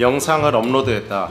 영상을 업로드했다.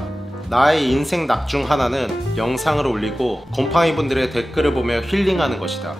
나의 인생 낙중 하나는 영상을 올리고 곰팡이 분들의 댓글을 보며 힐링하는 것이다.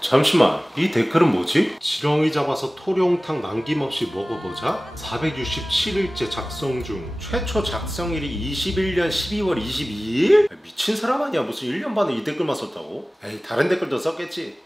잠시만 이 댓글은 뭐지? 지렁이 잡아서 토룡탕 남김없이 먹어보자 467일째 작성 중 최초 작성일이 21년 12월 22일? 미친 사람 아니야 무슨 1년 반에 이 댓글만 썼다고? 에이 다른 댓글도 썼겠지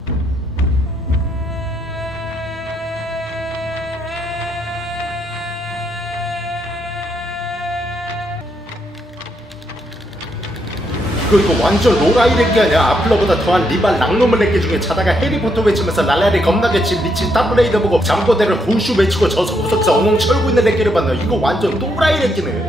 이거 이거 완전 로라이렉기 아니야? 아플러보다 더한 리발 랑놈을 렉기 중에 자다가 해리포터 외치면서 랄랄이 겁나게 친 미친 탑블레이더 보고 잠꼬대를 홀슈 외치고 저 소속에서 엉엉 철고 있는 렉기를 봤나? 이거 완전 또라이렉기네.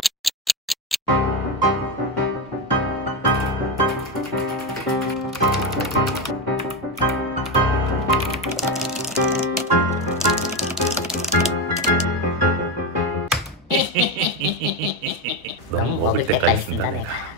너무 먹을 때까지 쓴다 내가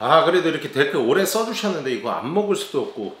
아 그래도 이렇게 댓글 오래 써주셨는데 이거 안 먹을 수도 없고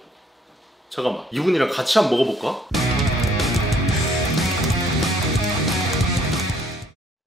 잠깐만 이분이랑 같이 한번 먹어볼까?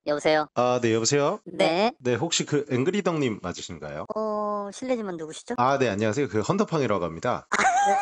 여보세요 아 네 여보세요? 네 네 혹시 그 앵그리덩님 맞으신가요? 어, 실례지만 누구시죠? 아 네 안녕하세요 그 헌터팡이라고 합니다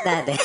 네 네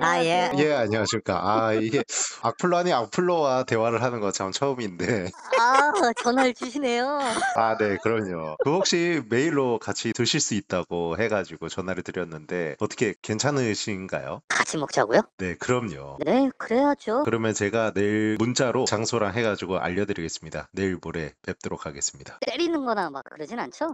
아, 예. 예 안녕하십니까 아 이게 악플로 아니 악플로와 대화를 하는 거 참 처음인데 아, 전화를 주시네요. 아 네 그럼요 그 혹시 메일로 같이 드실 수 있다고 해가지고 전화를 드렸는데 어떻게 괜찮으신가요? 같이 먹자고요? 네 그럼요 네, 그래야죠. 그러면 제가 내일 문자로 장소랑 해가지고 알려드리겠습니다 내일 모레 뵙도록 하겠습니다 때리는 거나 막 그러진 않죠?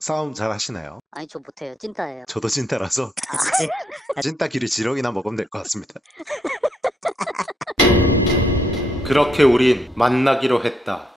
싸움 잘 하시나요? 아니, 저 못해요. 찐따예요. 저도 찐따라서 아, 찐따끼리 지렁이나 먹으면 될 것 같습니다 그렇게 우린 만나기로 했다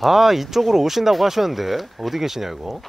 아 이쪽으로 오신다고 하셨는데 어디 계시냐 이거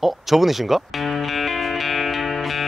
어? 저분이신가?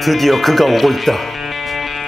드디어 그가 오고 있다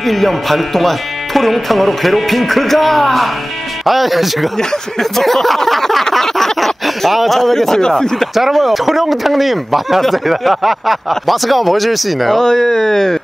1년 반 동안 토룡탕으로 괴롭힌 그가 아 안녕하십니까 아 처음 뵙겠습니다. 자 여러분 토룡탕님 만났습니다. 마스크 한번 보여줄 수 있나요? 아, 예.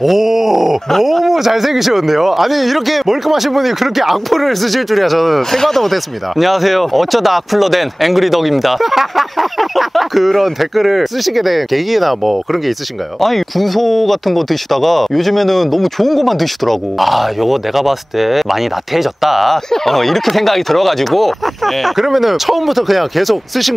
오 너무 잘생기셨네요 아니 이렇게 멀끔하신 분이 그렇게 악플을 쓰실 줄이야 저는 생각도 못했습니다 안녕하세요. 어쩌다 악플로 된 앵그리덕입니다. 그런 댓글을 쓰시게 된 계기나 뭐 그런 게 있으신가요? 아니, 군소 같은 거 드시다가 요즘에는 너무 좋은 것만 드시더라고. 아, 요거 내가 봤을 때 많이 나태해졌다. 어, 이렇게 생각이 들어가지고. 예. 그러면은 처음부터 그냥 계속 쓰신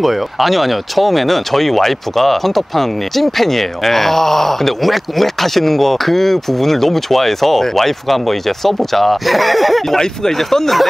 거예요? 아니요, 아니요. 처음에는 저희 와이프가 헌터팡님 찐팬이에요. 예. 아. 근데 우웩, 우웩 하시는 거그 부분을 너무 좋아해서 네. 와이프가 한번 이제 써보자. 와이프가 이제 썼는데.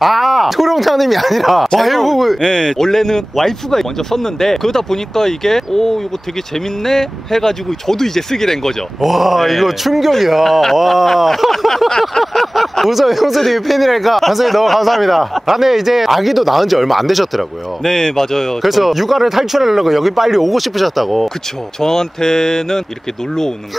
아 토룡탕님이 아니라 와이프 예, 원래는 와이프가 먼저 썼는데 그러다 보니까 이게 오 이거 되게 재밌네 해가지고 저도 이제 쓰게 된 거죠. 와 네. 이거 충격이야 와 우선 형수님이 팬이라니까 선생님 너무 감사합니다 아 근데 이제 아기도 낳은 지 얼마 안 되셨더라고요 네 맞아요. 그래서 육아를 탈출하려고 여기 빨리 오고 싶으셨다고 그쵸. 저한테는 이렇게 놀러 오는 거.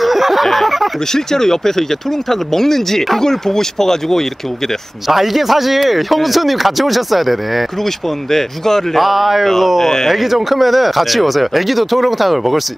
예. 그리고 실제로 옆에서 이제 토룡탕을 먹는지 그걸 보고 싶어가지고 이렇게 오게 됐습니다. 아 이게 사실 형수님 같이 오셨어야 되네 그러고 싶었는데 육아를 해야 되니까. 아이고 예. 애기 좀 크면은 같이 네. 오세요 애기도 토룡탕을 먹을 수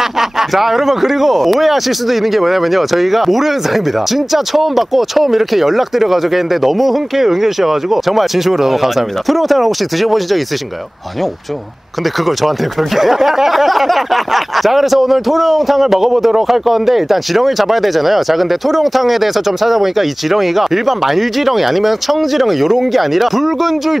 자 여러분 그리고 오해하실 수도 있는 게 뭐냐면요 저희가 모르는 사이입니다 진짜 처음 받고 처음 이렇게 연락드려가지고 했는데 너무 흔쾌히 응해주셔가지고 정말 진심으로 너무 아유, 감사합니다. 토룡탕을 혹시 드셔보신 적 있으신가요? 아니요 없죠. 근데 그걸 저한테 그렇게 자 그래서 오늘 토룡탕을 먹어보도록 할 건데 일단 지렁이를 잡아야 되잖아요 자 근데 토룡탕에 대해서 좀 찾아보니까 이 지렁이가 일반 말지렁이 아니면 청지렁이 요런 게 아니라 붉은 줄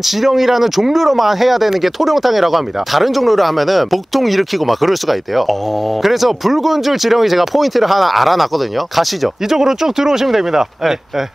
지렁이라는 종류로만 해야 되는 게 토룡탕이라고 합니다 다른 종류로 하면은 복통 일으키고 막 그럴 수가 있대요 어. 그래서 붉은 줄 지렁이 제가 포인트를 하나 알아놨거든요 가시죠 이쪽으로 쭉 들어오시면 됩니다 네. 네.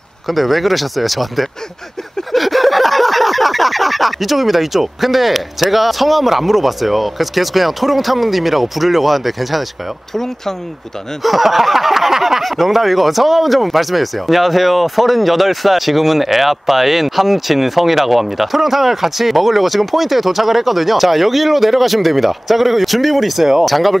근데 왜 그러셨어요 저한테? 이쪽입니다 이쪽. 근데 제가 성함을 안 물어봤어요. 그래서 계속 그냥 토룡탕님이라고 부르려고 하는데 괜찮으실까요? 토룡탕보다는? 농담이고 성함은 좀 말씀해 주세요. 안녕하세요. 38살 지금은 애아빠인 함진성이라고 합니다. 토룡탕을 같이 먹으려고 지금 포인트에 도착을 했거든요. 자 여기로 내려가시면 됩니다. 자 그리고 준비물이 있어요. 장갑을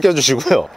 껴주시고요.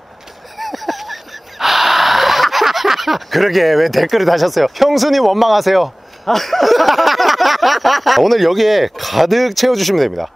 그러게 왜 댓글을 다셨어요? 형수님 원망하세요 오늘 여기에 가득 채워주시면 됩니다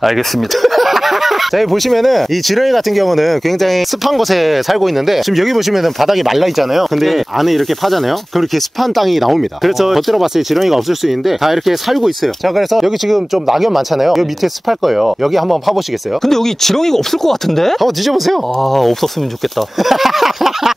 알겠습니다. 자, 여기 보시면은 이 지렁이 같은 경우는 굉장히 습한 곳에 살고 있는데 지금 여기 보시면은 바닥이 말라 있잖아요. 근데 네. 안에 이렇게 파잖아요. 그럼 이렇게 습한 땅이 나옵니다. 그래서 겉으로 봤을 때 지렁이가 없을 수 있는데 다 이렇게 살고 있어요. 자, 그래서 여기 지금 좀 낙엽 많잖아요. 여기 밑에 습할 거예요. 여기 한번 파보시겠어요? 근데 여기 지렁이가 없을 것 같은데? 한번 뒤져보세요. 아 없었으면 좋겠다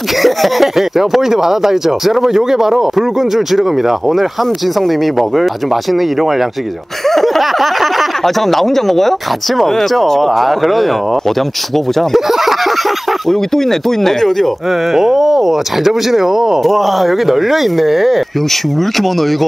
오케이. 제가 포인트 받았다 했죠. 자, 여러분, 요게 바로 붉은 줄 지렁입니다. 오늘 함진성님이 먹을 아주 맛있는 일용할 양식이죠. 아 잠깐 나 혼자 먹어요? 같이 네, 먹죠. 같이 먹죠. 아, 그럼요. 어디 한번 죽어보자 어 여기 또 있네 또 있네 어디 어디요? 네. 오, 잘 잡으시네요. 와, 여기 널려 있네. 야씨 왜 이렇게 많아 얘가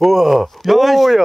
우와. 오야,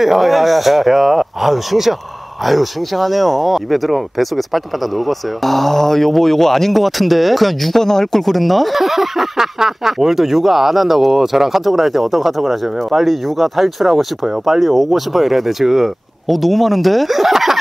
오야, 야, 야, 야, 야. 아유, 싱싱. 아유, 싱싱하네요. 입에 들어가면 뱃속에서 빨딱빨딱 녹았어요. 아 여보 요거 아닌 것 같은데 그냥 육아나 할 걸 그랬나? 오늘도 육아 안 한다고 저랑 카톡을 할 때 어떤 카톡을 하시냐면 빨리 육아 탈출하고 싶어요. 빨리 오고 싶어요. 이래야 지금. 어 너무 많은데?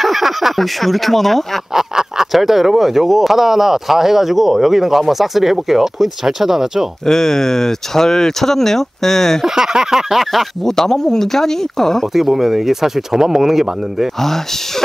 어씨 왜 이렇게 많아? 자, 일단 여러분, 요거 하나하나 다 해가지고 여기 있는 거 한번 싹쓸이 해볼게요. 포인트 잘 찾아놨죠? 예, 잘 찾았네요. 예. 뭐 나만 먹는 게 아니니까. 어떻게 보면 이게 사실 저만 먹는 게 맞는데. 아씨.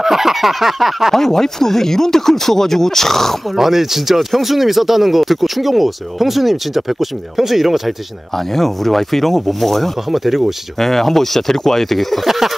아니 와이프는 왜 이런 댓글 써가지고 참. 아니, 진짜 형수님이 썼다는 거 듣고 충격 먹었어요. 형수님 진짜 뵙고 싶네요. 형수 이런 거 잘 드시나요? 아니에요, 우리 와이프 이런 거 못 먹어요. 그거 한번 데리고 오시죠. 예, 한번 진짜 데리고 와야 되겠다.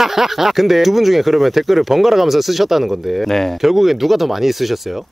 근데 두 분 중에 그러면 댓글을 번갈아 가면서 쓰셨다는 건데. 네, 결국엔 누가 더 많이 쓰셨어요?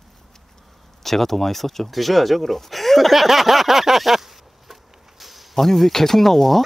제가 더 많이 썼죠. 드셔야죠, 그럼. 아니 왜 계속 나와?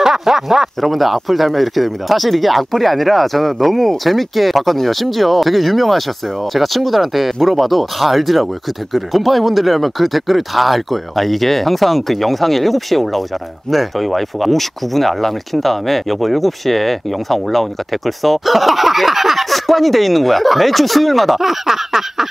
여러분들 악플 달면 이렇게 됩니다. 사실 이게 악플이 아니라 저는 너무 재밌게 봤거든요. 심지어 되게 유명하셨어요. 제가 친구들한테 물어봐도 다 알더라고요. 그 댓글을. 곰팡이 분들이라면 그 댓글을 다 알 거예요. 아 이게 항상 그 영상이 7시에 올라오잖아요. 네. 저희 와이프가 59분에 알람을 킨 다음에 여보 7시에 영상 올라오니까 댓글 써. 습관이 돼 있는 거야. 매주 수요일마다.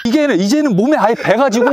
이게 이제는 몸에 아예 배가지고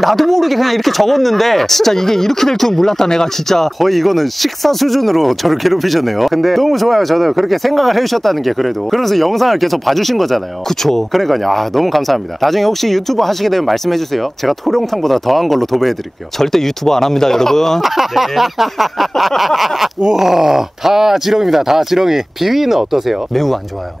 나도 모르게 그냥 이렇게 적었는데 진짜 이게 이렇게 될 줄 몰랐다 내가 진짜. 거의 이거는 식사 수준으로 저를 괴롭히셨네요. 근데 너무 좋아요. 저는 그렇게 생각을 해주셨다는 게 그래도. 그래서 영상을 계속 봐주신 거잖아요. 그쵸. 그러니까요. 아, 너무 감사합니다. 나중에 혹시 유튜버 하시게 되면 말씀해 주세요. 제가 토룡탕보다 더한 걸로 도배해 드릴게요. 절대 유튜버 안 합니다 여러분. 우와, 다 지렁입니다. 다 지렁이. 비위는 어떠세요? 매우 안 좋아요.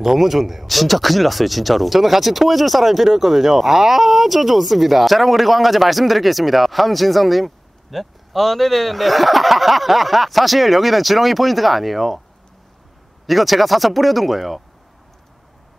너무 좋네 요. 진짜 큰일 났어요 진짜로. 저는 같이 토해줄 사람이 필요했거든요. 아주 좋습니다. 자, 여러분, 그리고 한 가지 말씀드릴 게 있습니다. 함진성님. 네? 아 네네네. 사실 여기는 지렁이 포인트가 아니에요. 이거 제가 사서 뿌려둔 거예요.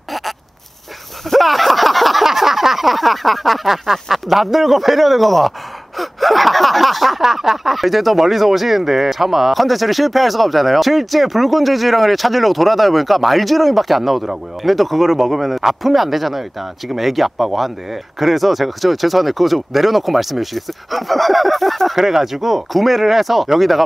낫 들고 패려는 거 봐. 이제 또 멀리서 오시는데 차마 컨텐츠를 실패할 수가 없잖아요. 실제 붉은 줄지렁이를 찾으려고 돌아다니다 보니까 말지렁이밖에 안 나오더라고요. 근데 또 그거를 먹으면 아프면 안 되잖아요. 일단 지금 애기 아빠고 한데 그래서 제가 저 죄송한데 그거 좀 내려놓고 말씀해 주시겠어요? 그래가지고 구매를 해서 여기다가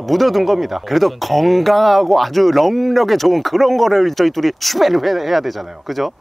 묻어둔 겁니다. 그래도 건강하고 아주 정력에 좋은 그런 거를 저희 둘이 추배를 해- 해야 되잖아요. 그죠?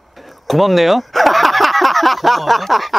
고맙네요.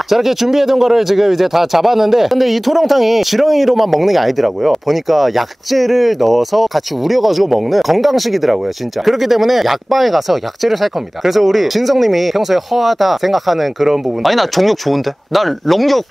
자 이렇게 준비해둔 거를 지금 이제 다 잡았는데 근데 이 토룡탕이 지렁이로만 먹는 게 아니더라고요. 보니까 약재를 넣어서 같이 우려가지고 먹는 건강식이더라고요 진짜. 그렇기 때문에 약방에 가서 약재를 살 겁니다. 그래서 우리 진성님이 평소에 허하다 생각하는 그런 부분. 아니 나 정력 좋은데? 나 럭력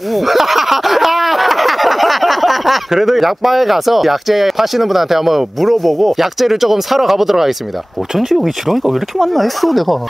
그래도 약방에 가서 약재 파시는 분한테 한번 물어보고 약재를 조금 사러 가보도록 하겠습니다. 어쩐지 여기 지렁이가 왜 이렇게 많나 했어 내가.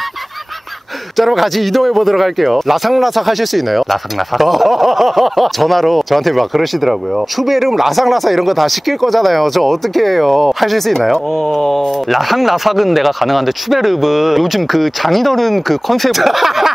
자 여러분 같이 이동해 보도록 할게요 라삭라삭 하실 수 있나요? 나삭나삭. 전화로 저한테 막 그러시더라고요 추베름 라삭라삭 이런 거 다 시킬 거잖아요 저 어떻게 해요 하실 수 있나요? 어 라삭라삭은 내가 가능한데 추베르브 요즘 그 장인어른 그 컨셉.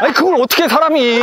아니 그걸 어떻게 사람이?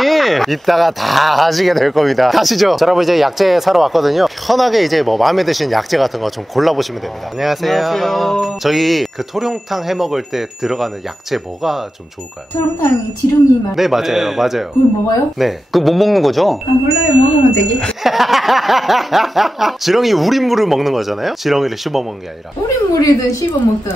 이따가 다 하시게 될 겁니다 가시죠 자, 여러분 이제 약재 사러 왔거든요 편하게 이제 뭐 마음에 드시는 약재 같은 거 좀 골라보시면 됩니다 안녕하세요. 안녕하세요. 저희 그 토룡탕 해 먹을 때 들어가는 약재 뭐가 좀 좋을까요? 설렁탕 지렁이 맛. 네 맞아요 네. 맞아요 그걸 먹어요? 네그못 먹는 거죠? 아 몰라요 먹으면 되겠지. 지렁이 우린물을 먹는 거잖아요 지렁이를 씹어 먹는 게 아니라 우린 물이든 씹어 먹든.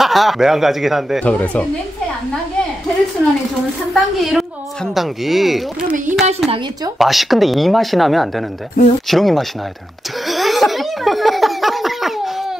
매한 가지긴 한데 저 그래서 냄새 안 나게 혈액순환에 좋은 산단계 이런 거. 산단기? 어, 그러면 이 맛이 나겠죠? 맛이 근데 이 맛이 나면 안 되는데. 왜요? 지렁이 맛이 나야 되는데.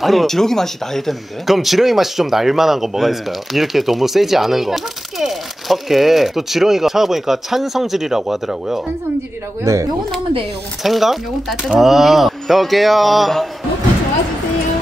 아니 지렁이 맛이 나야 되는데. 그럼 지렁이 맛이 좀 날만한 건 뭐가 네. 있을까요? 이렇게 너무 세지 않은 거게 섞게 또 지렁이가 찾아보니까 찬성질이라고 하더라고요 산성질이라고요? 네. 요거 넣으면 돼요. 생강? 요거 따뜻한 아 거. 넣을게요 먹고 좋아지세요.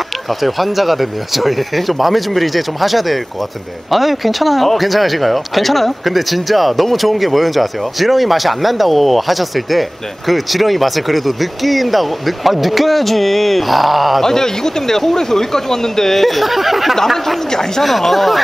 갑자기 환자가 됐네요 저희. 좀 마음의 준비를 이제 좀 하셔야 될 것 같은데. 아유 괜찮아요. 어 괜찮으신가요? 괜찮아요. 아니, 근데 진짜 너무 좋은 게 뭐였는지 아세요? 지렁이 맛이 안 난다고 하셨을 때그 네. 지렁이 맛을 그래도 느낀다고 느... 아니 느껴야지. 아, 아니 너- 내가 이것 때문에 내가 서울에서 여기까지 왔는데 나만 찾는 게 아니잖아.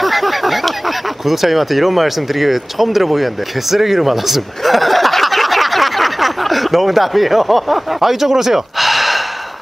구독자님한테 이런 말씀 드리기 처음 들어보겠는데 개쓰레기를 만났습니다. 농담이에요? 아 이쪽으로 오세요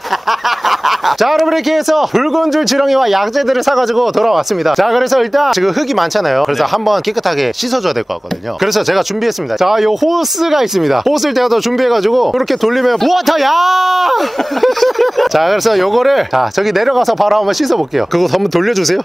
자 여러분 이렇게 해서 붉은 줄 지렁이와 약재들을 사가지고 돌아왔습니다. 자 그래서 일단 지금 흙이 많잖아요. 그래서 한번 깨끗하게 씻어줘야 될 것 같거든요. 그래서 제가 준비했습니다. 자 요 호스가 있습니다. 호스를 제가 더 준비해가지고 이렇게 돌리면 워터야! 자 그래서 요거를 자 저기 내려가서 바로 한번 씻어볼게요. 그거 한번 돌려주세요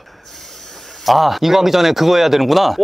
아 이거 하기 전에 그거 해야 되는구나.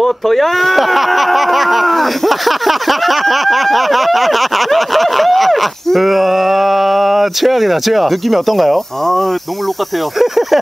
으아 최악이다 최악. 느낌이 어떤가요? 아 너무 록 같아요.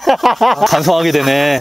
반성하게 되네.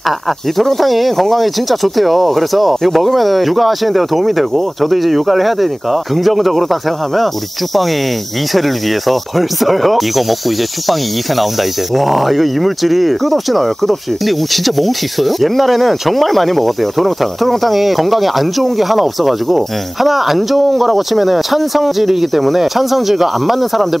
이 도롱탕이 건강에 진짜 좋대요. 그래서 이거 먹으면 육아하시는 데 도움이 되고 저도 이제 육아를 해야 되니까 긍정적으로 딱 생각하면 우리 쭈빵이 2세를 위해서 벌써요? 이거 먹고 이제 쭈빵이 2세 나온다 이제. 와 이거 이물질이 끝없이 나와요 끝없이. 근데 이거 진짜 먹을 수 있어요? 옛날에는 정말 많이 먹었대요 도롱탕을 도롱탕이 건강에 안 좋은 게 하나 없어가지고 네. 하나 안 좋은 거라고 치면은 찬성질이기 때문에 찬성질과 안 맞는 사람들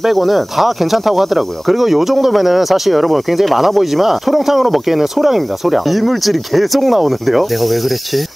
빼고는 다 괜찮다고 하더라고요 그리고 요 정도면은 사실 여러분 굉장히 많아 보이지만 토룡탕으로 먹기에는 소량입니다 소량 이물질이 계속 나오는데요 내가 왜 그랬지?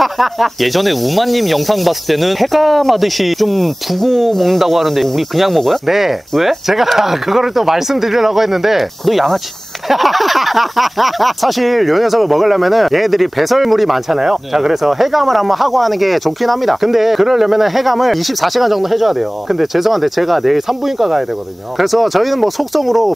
예전에 우마님 영상 봤을 때는 해감하듯이 좀 두고 먹는다고 하는데 우리 그냥 먹어요? 네 왜? 제가 그거를 또 말씀드리려고 했는데 너 양아치 사실 요 녀석을 먹으려면은 얘네들이 배설물이 많잖아요. 자 그래서 해감을 한번 하고 하는 게 좋긴 합니다. 근데 그러려면은 해감을 24시간 정도 해줘야 돼요. 근데 죄송한데 제가 내일 산부인과 가야 되거든요. 그래서 저희는 뭐 속성으로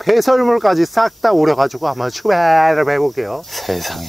배설물까지 싹 다 오려가지고 한번 추배를 해볼게요. 세상에.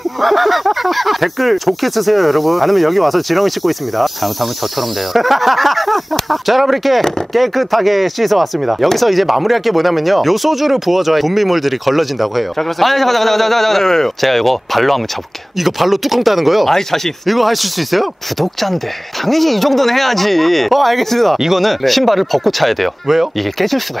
댓글 좋게 쓰세요 여러분. 아니면 여기 와서 지렁이 씻고 있습니다. 잘못하면 저처럼 돼요. 자 여러분 이렇게 깨끗하게 씻어왔습니다. 여기서 이제 마무리할 게 뭐냐면요. 요 소주를 부어줘야 분비물들이 걸러 진다고 해요. 자 그래서 아니 잠깐 잠깐 잠깐 잠깐 왜요, 왜요? 제가 이거 발로 한번 쳐볼게요. 이거 발로 뚜껑 따는 거요? 아이 자신 있어. 이거 하실 수 있어요? 구독자인데. 당연히 이 정도는 해야지. 어 알겠습니다. 이거는 네. 신발을 벗고 차야 돼요. 왜요? 이게 깨질 수가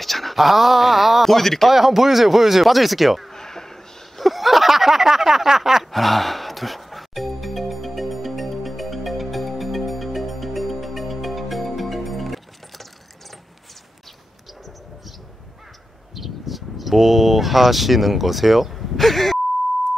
있잖아. 아, 아 보여드릴게요. 아, 한번 보여주세요 보여주세요. 빠져 있을게요. 하나 둘 뭐 하시는 거세요?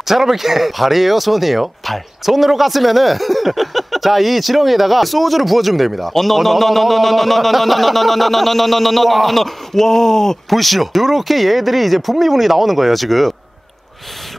자 여러분 이렇게 발이에요 손이에요? 발. 손으로 깠으면은 자 이 지렁이에다가 소주를 부어주면 됩니다 와, 보이시죠? 요렇게 얘들이 이제 분비물이 나오는 거예요 지금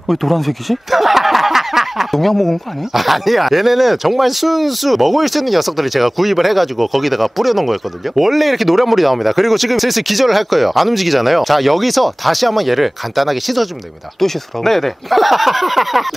왜 노란색이지? 농약 먹은 거 아니야? 아니야. 얘네는 정말 순수 먹을 수 있는 녀석들을 제가 구입을 해가지고 거기다가 뿌려놓은 거였거든요. 원래 이렇게 노란물이 나옵니다. 그리고 지금 슬슬 기절을 할 거예요. 안 움직이잖아요. 자 여기서 다시 한번 얘를 간단하게 씻어주면 됩니다. 또 씻으라고? 네네.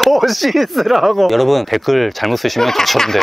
더 씻으라고. 여러분 댓글 잘못 쓰시면 저처럼 돼요.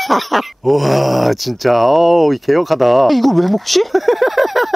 우와 진짜. 어우 이 개역하다. 이걸 왜 먹지?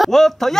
워터야!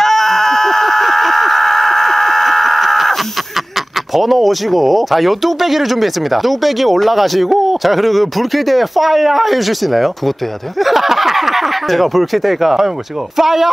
번호 오시고 자 요 뚝배기를 준비했습니다 뚝배기 올라가시고 자 그리고 그불켤때 fire 해주실 수 있나요? 그것도 해야 돼요? 제가 불켤 테니까 화면 보시고 fire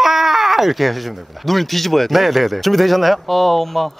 이렇게 해주시면 됩니다 눈을 뒤집어야 돼? 네네네 준비되셨나요? 아 엄마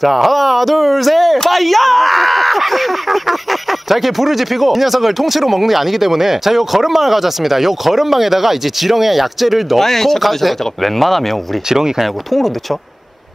자 하나 둘셋 fire! 자 이렇게 불을 지피고 이 녀석을 통째로 먹는 게 아니기 때문에 자 요 거름망을 가져왔습니다 요 거름망에다가 이제 지렁이 약재를 넣고 아니 잠깐만 가- 잠깐 잠깐 웬만하면 우리 지렁이 그냥 통으로 넣죠?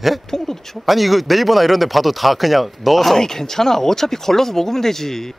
예? 통으로 넣죠? 아니 이거 네이버나 이런 데 봐도 다 그냥 넣어서 아니 괜찮아 어차피 걸러서 먹으면 되지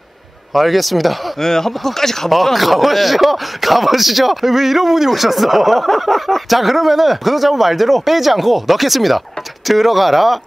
알겠습니다 예, 한번 끝까지 아, 가보자 가보시죠. 가보시죠. 왜 이런 분이 오셨어? 자, 그러면은 구독자분 말대로 빼지 않고 넣겠습니다. 자, 들어가라.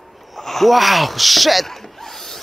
wow, shit.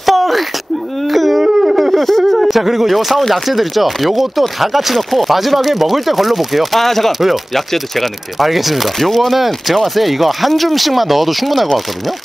펑크. 자, 그리고 요 사온 약재들 있죠? 요것도 다 같이 넣고 마지막에 먹을 때 걸러 볼게요. 아 잠깐 왜요? 약재도 제가 넣을게요 알겠습니다. 요거는 제가 봤을 때 이거 한 줌씩만 넣어도 충분할 것 같거든요.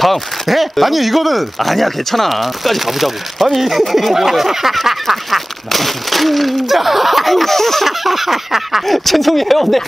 다음 예? 아니, 이거는. 아니야 괜찮아 끝까지 가보자고 아니. 죄송해요 내가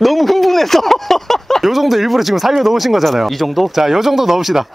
너무 흥분해서 요 정도 일부러 지금 살려 놓으신 거잖아요. 이 정도? 자, 요 정도 넣읍시다.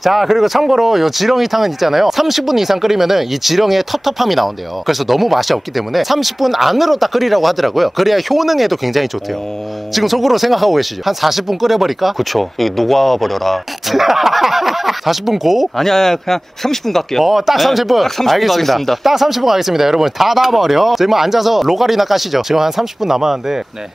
자 그리고 참고로 요 지렁이탕은 있잖아요 30분 이상 끓이면은 이 지렁이의 텁텁함이 나온대요 그래서 너무 맛이 없기 때문에 30분 안으로 딱 끓이라고 하더라고요 그래야 효능에도 굉장히 좋대요 어... 지금 속으로 생각하고 계시죠 한 40분 끓여버릴까? 그쵸. 이게 녹아버려라. 40분 고? 아니야, 그냥 30분 갈게요. 어, 딱 네, 30분. 딱 30분 알겠습니다. 가겠습니다. 딱 30분 가겠습니다. 여러분, 닫아버려. 지금 뭐 앉아서 로가리나 까시죠. 지금 한 30분 남았는데. 네.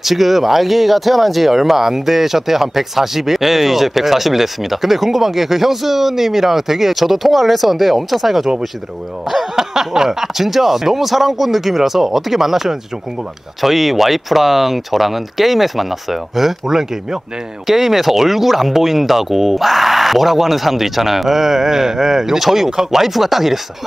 지금 아기가 태어난 지 얼마 안 되셨대요. 한 140일? 예, 이제 140일 됐습니다. 근데 궁금한 게 그 형수 님이랑 되게 저도 통화를 했었는데 엄청 사이가 좋아 보시더라고요. 네, 진짜 너무 사랑꾼 느낌이라서 어떻게 만나셨는지 좀 궁금합니다. 저희 와이프랑 저랑은 게임에서 만났어요. 에? 온라인 게임이요? 네. 게임에서 얼굴 안 보인다고 막 뭐라고 하는 사람들 있잖아요. 예, 예, 예. 근데 저희 와이프가 딱 이랬어.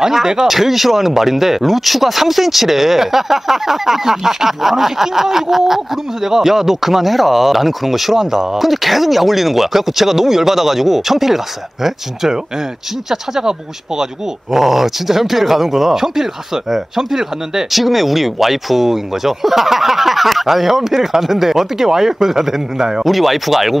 아니 내가 제일 싫어하는 말인데 루추가 3cm래. 이 새끼 뭐하는 새끼인가 이거? 그러면서 내가 야 너 그만해라. 나는 그런 거 싫어한다. 근데 계속 약 올리는 거야. 그래갖고 제가 너무 열받아 가지고 현피를 갔어요. 에? 진짜요? 예, 진짜 찾아가 보고 싶어가지고 와, 진짜 현피를 가는구나. 현피를 갔어요. 네. 현피를 갔는데 지금의 우리 와이프인 거죠. 아니, 현피를 갔는데 어떻게 와이프가 됐나요? 우리 와이프가 알고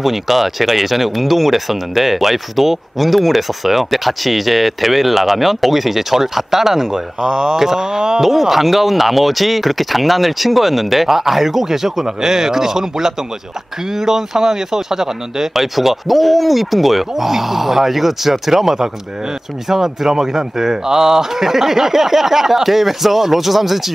보니까 제가 예전에 운동을 했었는데 와이프도 운동을 했었어요. 근데 같이 이제 대회를 나가면 거기서 이제 저를 봤다라는 거예요. 아. 그래서 너무 반가운 나머지 그렇게 장난을 친 거였는데 아, 알고 계셨구나, 그러면. 예, 근데 저는 몰랐던 거죠. 딱 그런 상황에서 찾아갔는데 와이프가 너무 이쁜 거예요. 너무 이쁜 거예요. 아, 이거 진짜 드라마다, 근데. 네. 좀 이상한 드라마긴 한데. 아, 게임에서 로즈 3cm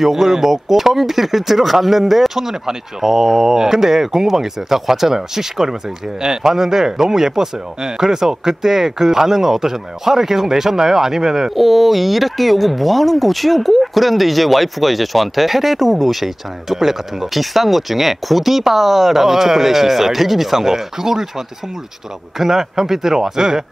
욕을 네. 먹고 현피를 들어갔는데. 첫눈에 반했죠. 어. 네. 근데 궁금한 게 있어요. 다 봤잖아요. 씩씩거리면서 이제. 네. 봤는데 너무 예뻤어요. 네. 그래서 그때 그 반응은 어떠셨나요? 화를 계속 내셨나요? 아니면은. 어, 이랬기 요거 뭐 하는 거지, 요거? 그랬는데 이제 와이프가 이제 저한테 페레로 로쉐 있잖아요. 초콜릿 같은 거. 비싼 것 중에 고디바라는 어, 초콜릿이 예, 예, 있어요. 알겠죠. 되게 비싼 거. 네. 그거를 저한테 선물로 주더라고요. 그날 현피 들어왔을 때?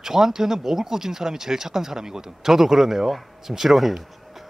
저한테는 먹을 거 준 사람이 제일 착한 사람이거든. 저도 그러네요. 지금 지렁이.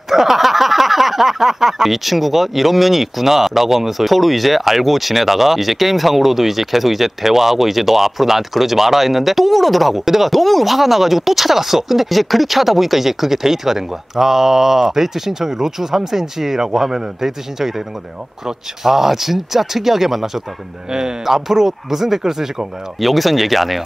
이 친구가 이런 면이 있구나 라고 하면서 서로 이제 알고 지내다가 이제 게임상으로도 이제 계속 이제 대화하고 이제 너 앞으로 나한테 그러지 마라 했는데 또 그러더라고 내가 너무 화가 나가지고 또 찾아갔어 근데 이제 그렇게 하다 보니까 이제 그게 데이트가 된 거야 아, 데이트 신청이 고추 3cm라고 하면은 데이트 신청이 되는 거네요. 그렇죠 아, 진짜 특이하게 만나셨다, 근데. 네. 앞으로 무슨 댓글 쓰실 건가요? 여기선 얘기 안 해요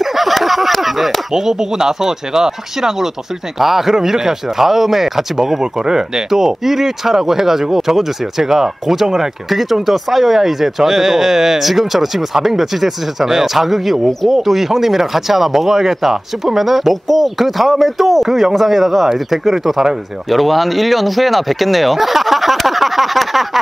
근데 먹어보고 나서 제가 확실한 걸로 더 쓸 테니까 아, 그럼 이렇게 네. 합시다. 다음에 같이 먹어볼 거를 네. 또 1일차라고 해가지고 적어주세요. 제가 고정을 할게요. 그게 좀 더 쌓여야 이제 저한테도 네, 네, 네. 지금처럼 지금 400 며칠째 쓰셨잖아요. 네. 자극이 오고 또 이 형님이랑 같이 하나 먹어야겠다 싶으면은 먹고 그 다음에 또 그 영상에다가 이제 댓글을 또 달아주세요. 여러분 한 1년 후에나 뵙겠네요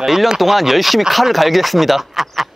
1년 동안 열심히 칼을 갈겠습니다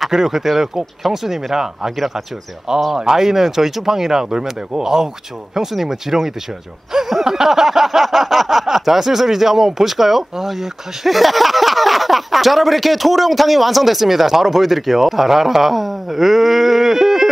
그리고 그때는 꼭 형수님이랑 아기랑 같이 오세요. 아, 아이는 저희 쭈팡이랑 놀면 되고 아우 그쵸 형수님은 지렁이 드셔야죠. 자, 슬슬 이제 한번 보실까요? 아 예 가시죠 자, 여러분 이렇게 토룡탕이 완성됐습니다. 바로 보여드릴게요. 다라라. 으...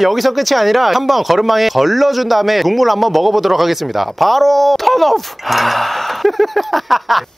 여기서 끝이 아니라 한 번 거름망에 걸러준 다음에 국물 한번 먹어보도록 하겠습니다. 바로 턴오프.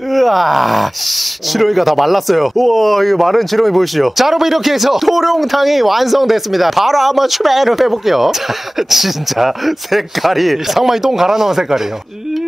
으아, 씨, 지렁이가 다 말랐어요. 우와, 이거 마른 지렁이 보이시죠? 자, 여러분 이렇게 해서 토룡탕이 완성됐습니다. 바로 한번 추배를 해볼게요. 자, 진짜 색깔이 상만이 똥 갈아 넣은 색깔이에요.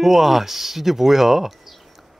우와, 씨, 이게 뭐야?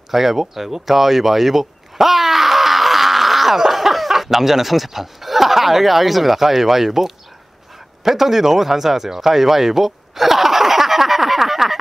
가위바위보? 가위바위보? 가위바위보. 아! 남자는 3세판 알, 알겠습니다. 가위바위보. 패턴이 너무 단순하세요. 가위바위보.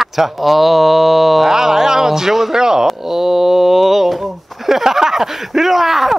자, 어... 아, 아야 한번 드셔보세요. 어... 이리 와!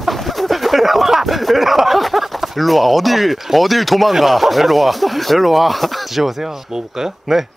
이리 와! 이리 와! 일로 와. 어딜, 어딜 도망가. 일로 와. 일로 와. 드셔보세요. 먹어볼까요? 네.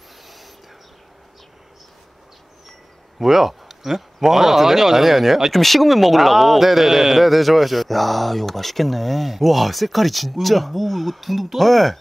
뭐야? 네? 뭐 하나 같은데? 아니, 아니에요? 아니, 좀 식으면 먹으려고. 아, 네네네. 네. 네 네, 좋아요, 좋아요. 야, 이거 맛있겠네. 와, 색깔이 진짜. 뭐, 이거 둥둥 떠? 네.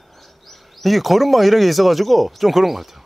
이게 거름망 이렇게 있어가지고 좀 그런 것 같아요.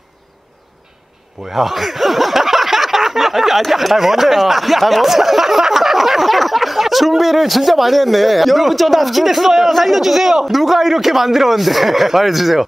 뭐야? 아니, 아니, 아니. 아니, 뭔데요? 아니, 뭐... 준비를 진짜 많이 했네. 여러분, 저 납치됐어요. 살려주세요. 누가 이렇게 만들었는데? 빨리 주세요.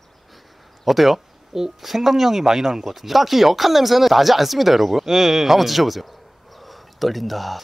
어때요? 오, 생강향이 많이 나는 것 같은데? 딱히 역한 냄새는 나지 않습니다, 여러분. 예, 예, 한번 예. 드셔보세요. 떨린다.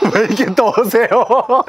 왜 이렇게 떠세요?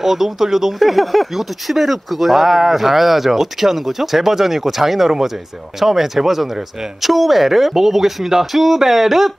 어, 너무 떨려, 너무 떨려. 이것도 추베르 그거 해야 아? 당연하죠. 어떻게 하는 거죠? 제 버전이 있고 장인어른 버전이 있어요. 처음에 제 버전으로 했어요. 네. 추베르 먹어보겠습니다. 추베르.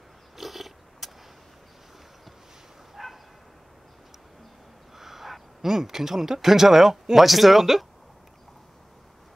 음 괜찮은데? 괜찮아요? 어, 맛있어요? 괜찮은데?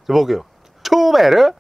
저 볼게요. 초베르.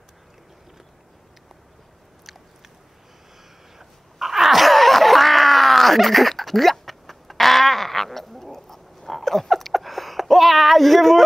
와 이게 뭐?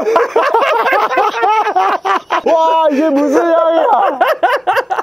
와 이게 무슨 향이야?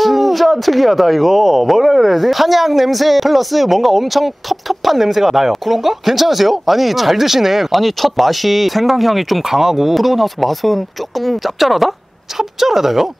진짜 특이하다 이거. 뭐라 그래야지? 한약 냄새 플러스 뭔가 엄청 텁텁한 냄새가 나요. 그런가? 괜찮으세요? 아니 잘 드시네. 아니 첫 맛이 생강향이 좀 강하고 그러고 나서 맛은 조금 짭짤하다? 짭짤하다요?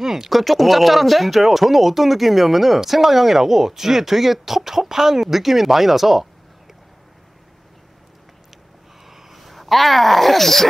음, 그 조금 와, 짭짤한데? 진짜요? 저는 어떤 느낌이냐면은 생강향이 나고 뒤에 네. 되게 텁텁한 느낌이 많이 나서 아, 씨.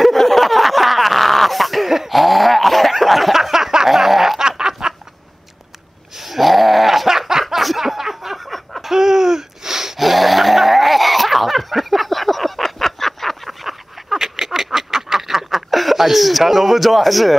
아 진짜 너무 좋아하시네.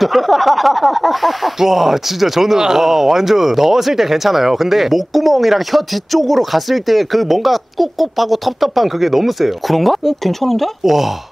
와 진짜 저는 와 완전 넣었을 때 괜찮아요 근데 목구멍이랑 혀 뒤쪽으로 갔을 때 그 뭔가 꿉꿉하고 텁텁한 그게 너무 세요 그런가? 어, 괜찮은데? 와.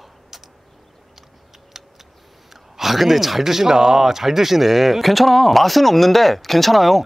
아 근데 음, 잘 드신다 괜찮아. 잘 드시네 괜찮아. 맛은 없는데 괜찮아요.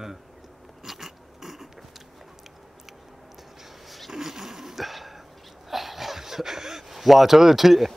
와저 뒤...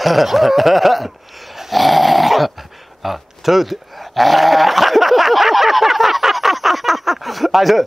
아 저 아 저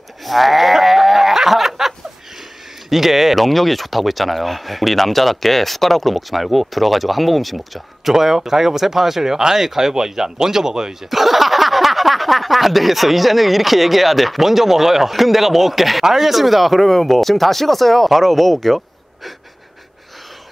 이게 럭력이 좋다고 했잖아요. 우리 남자답게 숟가락으로 먹지 말고 들어가지고 한 모금씩 먹자. 좋아요 가위바위보 세판 하실래요? 아이 가위바위보 이제 안 먼저 먹어요 이제. 안 되겠어. 이제는 이렇게 얘기해야 돼. 먼저 먹어요. 그럼 내가 먹을게. 알겠습니다. 그러면 뭐 지금 다 식었어요. 바로 먹어볼게요.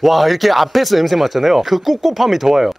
와 이렇게 앞에서 냄새 맡잖아요. 그 꿉꿉함이 더워요.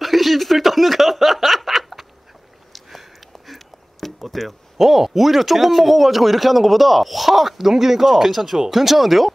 입술 떠는가 봐. 어때요? 어 오히려 조금 괜찮지? 먹어가지고 이렇게 하는 것보다 확 넘기니까 괜찮죠? 괜찮은데요?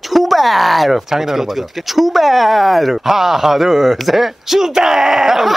추베르 장인어른 버전 어떻게? 추베르 하나 둘셋 추베르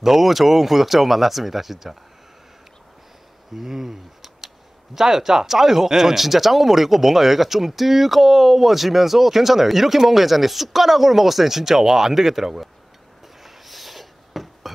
너무 좋은 구독자분 만났습니다 진짜 짜요 짜. 짜요 네. 전 진짜 짠 거 모르겠고 뭔가 여기가 좀 뜨거워지면서 괜찮아요 이렇게 먹으면 괜찮은데 숟가락으로 먹었을 때 진짜 와 안 되겠더라고요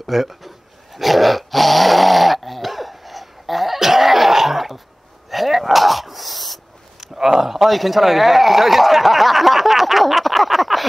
왜? 아, 아 괜찮아요 괜찮아요. 괜찮아요.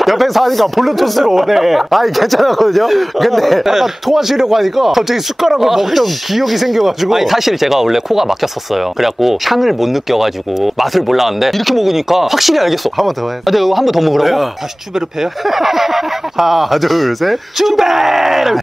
옆에서 하니까 블루투스로 오네 아니 괜찮았거든요 근데 아까 통화하시려고 하니까 갑자기 숟가락을 먹던 기억이 생겨가지고 아니 사실 제가 원래 코가 막혔었어요. 그래갖고 향을 못 느껴가지고 맛을 몰랐는데 이렇게 먹으니까 확실히 알겠어. 한 번 더 해. 아, 내가 이거 한번 더 먹으라고? 네. 다시 추베르페요? 하나 둘 셋 추베르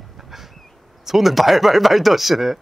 손을 발발발 떠시네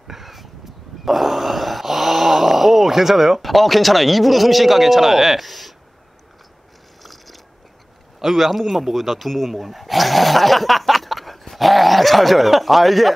오 괜찮아요? 어 괜찮아요. 입으로 숨 쉬니까 오. 괜찮아요. 예. 아니 왜 한 모금만 먹어요? 나 두 모금 먹었네. 아, 잠시만요. 아, 이게.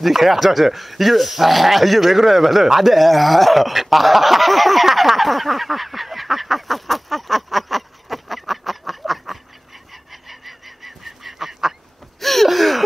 이게, 아, 잠시만요. 이게, 아, 이게 왜 그러냐면은. 아, 네.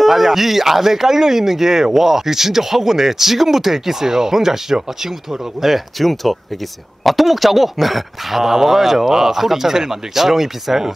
아니야. 이 안에 깔려있는 게, 와, 이게 진짜 화고네. 지금부터 액기스예요. 뭔지 아시죠? 아 지금부터 하라고? 네, 지금부터 액기스요. 아 또 먹자고? 다 먹어야죠. 아, 소리. 이세를 만들자? 지렁이 비싸요.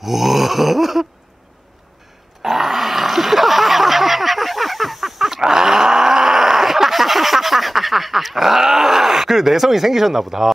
어. 그 내성이 생기셨나 보다.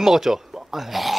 안 먹었죠?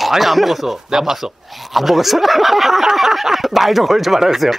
아니 안 먹었어. 내가 봤어. 안 먹었어? 말 좀 걸지 말아주세요.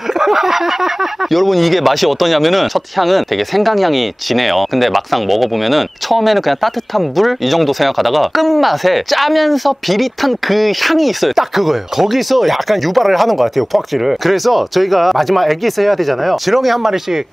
여러분 이게 맛이 어떠냐면은 첫 향은 되게 생강향이 진해요. 근데 막상 먹어보면은 처음에는 그냥 따뜻한 물 이 정도 생각하다가 끝맛에 짜면서 비릿한 그 향이 있어요. 딱 그거예요. 거기서 약간 유발을 하는 것 같아요, 꽉지를. 그래서 저희가 마지막 애기스 해야 되잖아요. 지렁이 한 마리씩.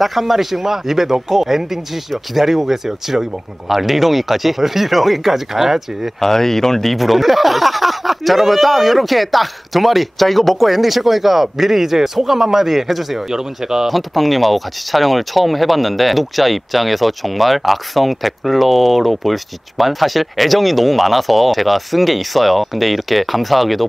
딱 한 마리씩만 입에 넣고 엔딩 치시죠. 기다리고 계세요, 지렁이 먹는 거. 아 리렁이까지? 지렁이까지 가야지. 아 이런 리브렁. 자 여러분 딱 이렇게 딱 두 마리 자 이거 먹고 엔딩 칠 거니까 미리 이제 소감 한마디 해주세요 여러분 제가 헌터팡님하고 같이 촬영을 처음 해봤는데 구독자 입장에서 정말 악성 댓글러로 보일 수 있지만 사실 애정이 너무 많아서 제가 쓴 게 있어요 근데 이렇게 감사하게도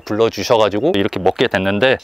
불러주셔가지고 이렇게 먹게 됐는데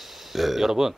여러분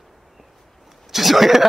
죄송해요.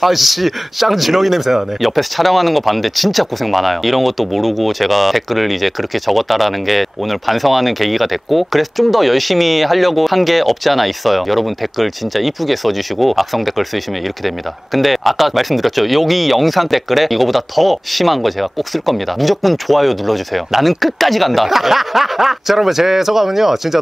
아씨 쌍진홍이 냄새 나네. 옆에서 촬영하는 거 봤는데 진짜 고생 많아요. 이런 것도 모르고 제가 댓글을 이제 그렇게 적었다라는 게 오늘 반성하는 계기가 됐고 그래서 좀 더 열심히 하려고 한 게 없지 않아 있어요. 여러분 댓글 진짜 이쁘게 써주시고 악성 댓글 쓰시면 이렇게 됩니다. 근데 아까 말씀드렸죠. 여기 영상 댓글에 이거보다 더 심한 거 제가 꼭 쓸 겁니다. 무조건 좋아요 눌러주세요. 나는 끝까지 간다. 자 여러분 제 소감은요. 진짜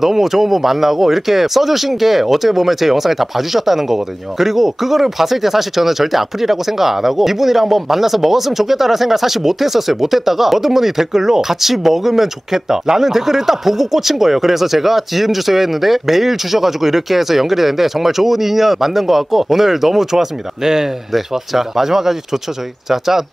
너무 좋은 분 만나고 이렇게 써주신 게 어떻게 보면 제 영상 을 다 봐주셨다는 거거든요. 그리고 그거를 봤을 때 사실 저는 절대 악플이라고 생각 안 하고 이분이랑 한번 만나서 먹었으면 좋겠다는 생각 사실 못했었어요. 못했다가 어떤 분이 댓글로 같이 먹으면 좋겠다. 라는 댓글을 딱 보고 꽂힌 거예요. 그래서 제가 DM 주세요 했는데 메일 주셔가지고 이렇게 해서 연결이 됐는데 정말 좋은 인연 만든 것 같고 오늘 너무 좋았습니다. 네, 네 좋았습니다. 자 마지막까지 좋죠 저희? 자짠.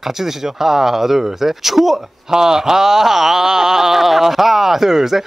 같이 드시죠. 하나 둘셋. 추워 하, 아, 아, 아. 하나 둘셋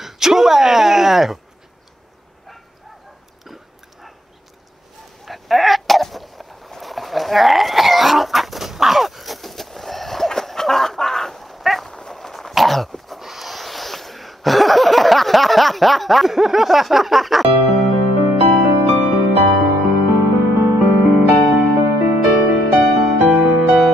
출발